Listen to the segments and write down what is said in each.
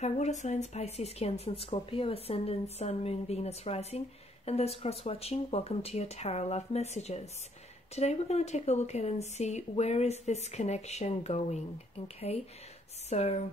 Hi water signs Pisces, Cancer, and Scorpio, Ascendant, Sun, Moon, Venus, Rising, and those cross watching, welcome to your Tarot Love Messages. Today we're going to take a look at and see where is this connection going, okay? So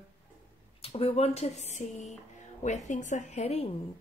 we want to see where things are heading,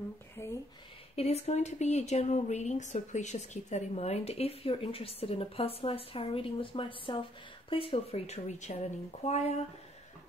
okay? It is going to be a general reading, so please just keep that in mind. If you're interested in a personalized tarot reading with myself, please feel free to reach out and inquire.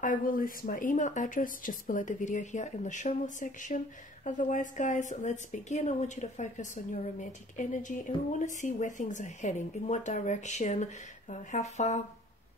I will list my email address just below the video here in the show more section. Otherwise, guys, let's begin. I want you to focus on your romantic energy and we want to see where things are heading, in what direction, uh, how far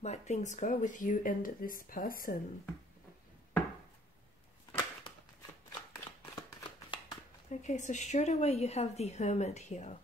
might things go with you and this person. Okay, so straight away you have the Hermit here.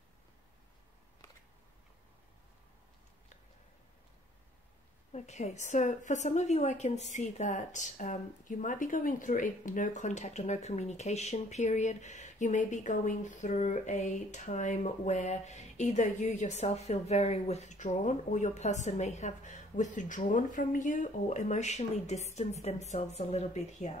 Okay, so for some of you, I can see that um, you might be going through a no contact or no communication period. You may be going through a time where either you yourself feel very withdrawn or your person may have withdrawn from you or emotionally distanced themselves a little bit here.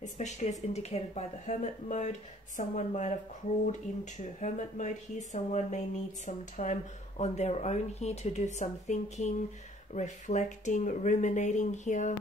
Especially as indicated by the hermit mode, someone might have crawled into hermit mode here. Someone may need some time on their own here to do some thinking, reflecting, ruminating here.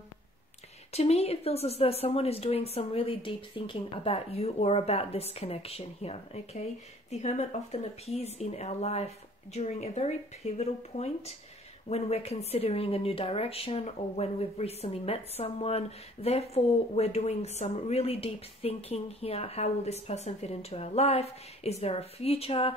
To me, it feels as though someone is doing some really deep thinking about you or about this connection here, okay? The Hermit often appears in our life during a very pivotal point when we're considering a new direction or when we've recently met someone. Therefore, we're doing some really deep thinking here. How will this person fit into our life? Is there a future?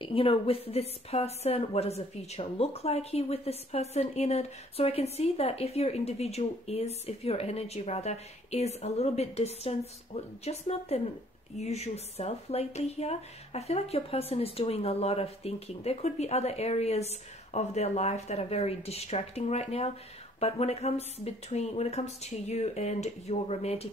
You know, with this person? What does the future look like here with this person in it? So I can see that if your individual is, if your energy rather, is a little bit distant, or just not the usual self lately here, I feel like your person is doing a lot of thinking. There could be other areas of their life that are very distracting right now. But when it comes between when it comes to you and your romantic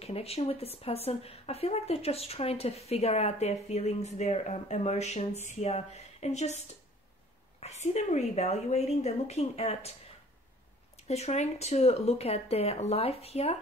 connection with this person, I feel like they're just trying to figure out their feelings, their um, emotions here, and just I see them reevaluating. They're looking at they're trying to look at their life here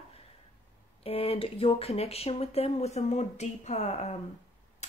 and your connection with them with a more deeper um,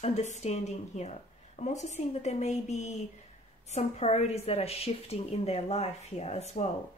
understanding here. I'm also seeing that there may be some priorities that are shifting in their life here as well.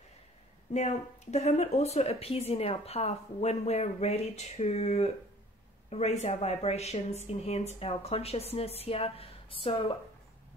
Now, the Hermit also appears in our path when we're ready to raise our vibrations, enhance our consciousness here. So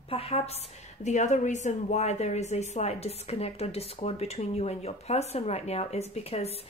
perhaps the other reason why there is a slight disconnect or discord between you and your person right now is because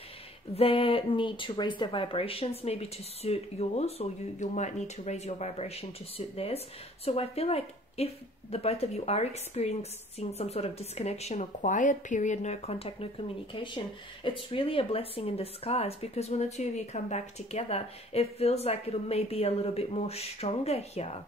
they need to raise their vibrations maybe to suit yours or you, you might need to raise your vibration to suit theirs. So I feel like if the both of you are experiencing some sort of disconnection or quiet period, no contact, no communication, it's really a blessing in disguise because when the two of you come back together, it feels like it'll maybe a little bit more stronger here.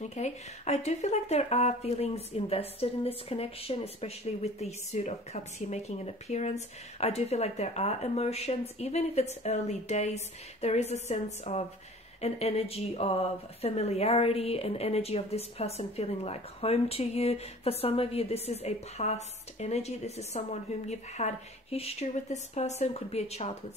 Okay, I do feel like there are feelings invested in this connection, especially with the suit of cups here making an appearance. I do feel like there are emotions, even if it's early days, there is a sense of an energy of familiarity, an energy of this person feeling like home to you. For some of you, this is a past energy. This is someone whom you've had history with this person. Could be a childhood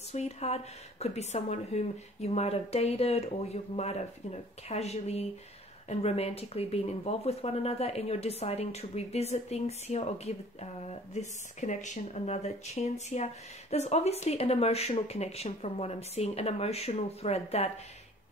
sweetheart. Could be someone whom you might have dated or you might have, you know, casually and romantically been involved with one another and you're deciding to revisit things here or give uh, this connection another chance here. There's obviously an emotional connection from what I'm seeing, an emotional thread that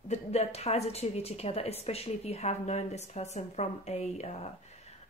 that, that ties the two of you together, especially if you have known this person from a uh,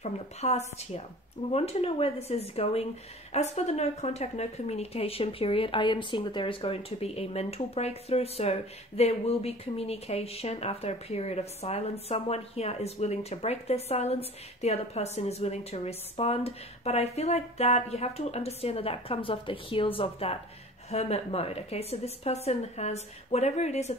from the past here. We want to know where this is going. As for the no contact, no communication period, I am seeing that there is going to be a mental breakthrough. So there will be communication after a period of silence. Someone here is willing to break their silence. The other person is willing to respond. But I feel like that, you have to understand that that comes off the heels of that hermit mode okay? So this person has whatever it is that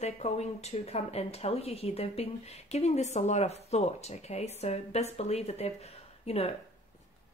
they're going to come and tell you here. They've been giving this a lot of thought okay? So best believe that they've you know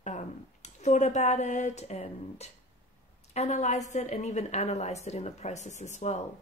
um, thought about it and analyzed it and even analyzed it in the process as well.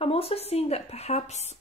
I'm also seeing that perhaps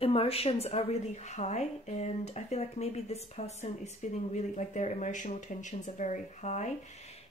emotions are really high and I feel like maybe this person is feeling really like their emotional tensions are very high.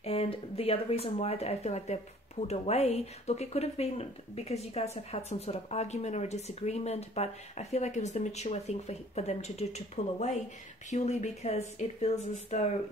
And the other reason why that I feel like they're pulled away look it could have been because you guys have had some sort of argument or a disagreement but I feel like it was the mature thing for, for them to do to pull away purely because it feels as though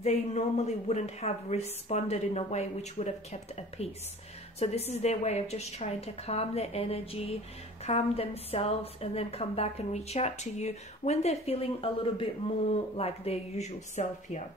they normally wouldn't have responded in a way which would have kept a peace. So this is their way of just trying to calm their energy, calm themselves, and then come back and reach out to you when they're feeling a little bit more like their usual self here.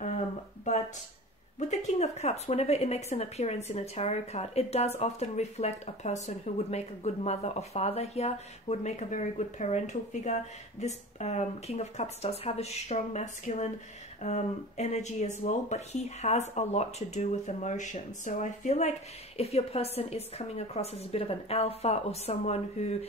Um, but with the King of Cups, whenever it makes an appearance in a tarot card, it does often reflect a person who would make a good mother or father here, who would make a very good parental figure. This um, King of Cups does have a strong masculine um, energy as well, but he has a lot to do with emotion. So I feel like if your person is coming across as a bit of an alpha or someone who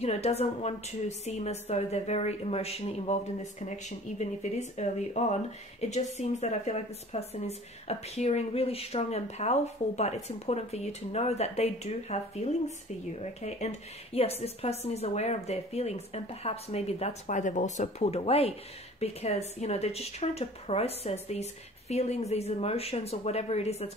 you know, doesn't want to seem as though they're very emotionally involved in this connection, even if it is early on. It just seems that I feel like this person is appearing really strong and powerful, but it's important for you to know that they do have feelings for you, okay? And yes, this person is aware of their feelings, and perhaps maybe that's why they've also pulled away because, you know, they're just trying to process these feelings, these emotions, or whatever it is that's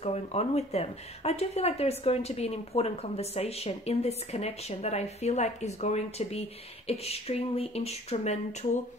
going on with them. I do feel like there's going to be an important conversation in this connection that I feel like is going to be extremely instrumental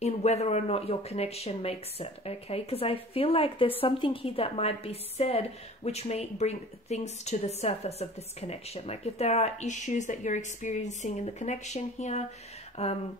in whether or not your connection makes it, okay? Because I feel like there's something here that might be said which may bring things to the surface of this connection. Like if there are issues that you're experiencing in the connection here, um,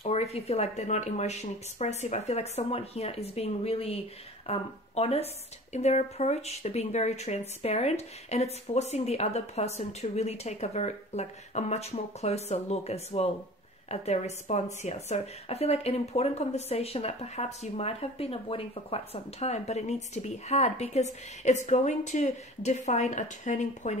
or if you feel like they're not emotionally expressive, I feel like someone here is being really um, honest in their approach. They're being very transparent, and it's forcing the other person to really take a very like a much more closer look as well at their response here. So I feel like an important conversation that perhaps you might have been avoiding for quite some time, but it needs to be had because it's going to define a turning point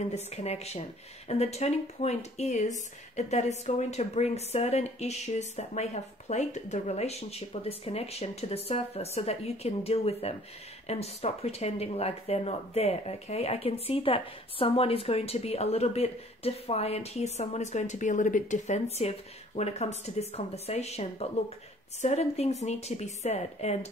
in this connection. And the turning point is that it's going to bring certain issues that may have the relationship or this connection to the surface so that you can deal with them and stop pretending like they're not there, okay? I can see that someone is going to be a little bit defiant here, someone is going to be a little bit defensive when it comes to this conversation. But look, certain things need to be said and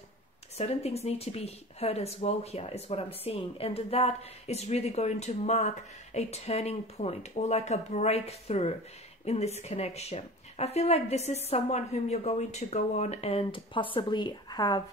certain things need to be heard as well here is what I'm seeing. And that is really going to mark a turning point or like a breakthrough in this connection. I feel like this is someone whom you're going to go on and possibly have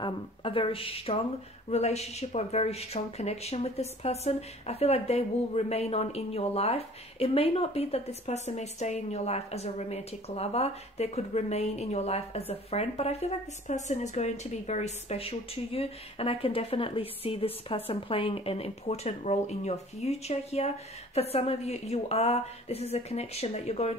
um, a very strong relationship or a very strong connection with this person, I feel like they will remain on in your life. It may not be that this person may stay in your life as a romantic lover, they could remain in your life as a friend, but I feel like this person is going to be very special to you, and I can definitely see this person playing an important role in your future here. For some of you, you are, this is a connection that you're going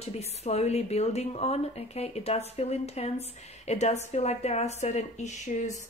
to be slowly building on, okay? It does feel intense. It does feel like there are certain issues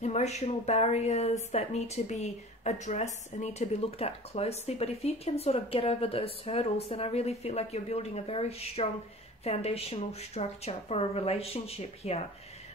emotional barriers that need to be addressed and need to be looked at closely. But if you can sort of get over those hurdles, then I really feel like you're building a very strong foundational structure for a relationship here.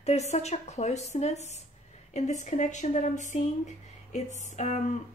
There's such a closeness in this connection that I'm seeing. It's um,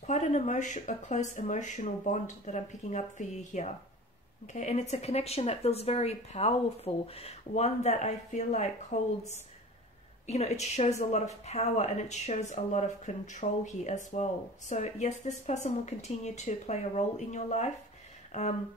quite an emotion, a close emotional bond that I'm picking up for you here. Okay, and it's a connection that feels very powerful, one that I feel like holds you know, it shows a lot of power and it shows a lot of control here as well. So yes, this person will continue to play a role in your life. Um,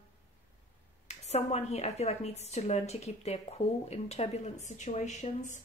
someone here I feel like needs to learn to keep their cool in turbulent situations.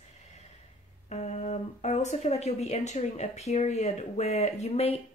Um, I also feel like you'll be entering a period where you may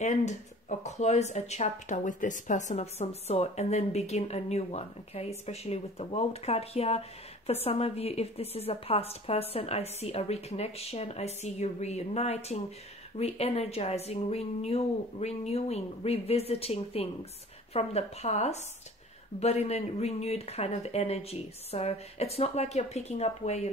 end or close a chapter with this person of some sort and then begin a new one, okay? Especially with the world card here. For some of you, if this is a past person, I see a reconnection. I see you reuniting, re-energizing, renew, renewing, revisiting things from the past but in a renewed kind of energy. So it's not like you're picking up where you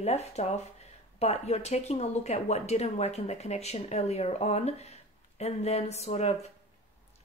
left off, but you're taking a look at what didn't work in the connection earlier on and then sort of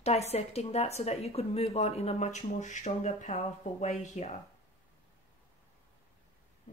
dissecting that so that you could move on in a much more stronger, powerful way here.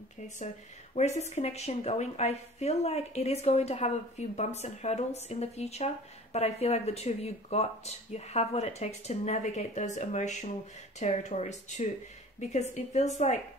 Okay, so where's this connection going? I feel like it is going to have a few bumps and hurdles in the future, but I feel like the two of you got, you have what it takes to navigate those emotional territories too, because it feels like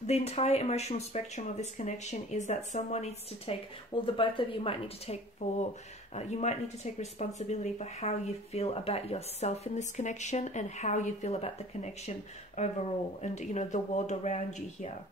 the entire emotional spectrum of this connection is that someone needs to take, well, the both of you might need to take for, uh, you might need to take responsibility for how you feel about yourself in this connection and how you feel about the connection overall and, you know, the world around you here.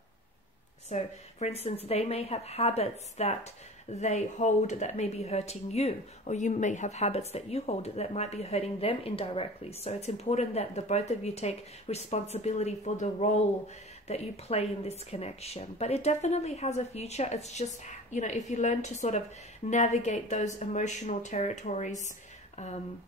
So, for instance, they may have habits that they hold that may be hurting you, or you may have habits that you hold that might be hurting them indirectly. So, it's important that the both of you take responsibility for the role that you play in this connection. But it definitely has a future. It's just, you know, if you learn to sort of navigate those emotional territories, um,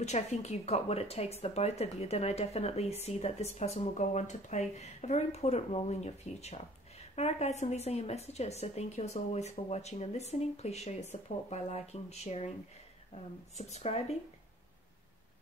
which I think you've got what it takes, the both of you, then I definitely see that this person will go on to play a very important role in your future. Alright guys, and these are your messages. So thank you as always for watching and listening. Please show your support by liking, sharing, um, subscribing.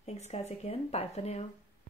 Thanks guys again. Bye for now.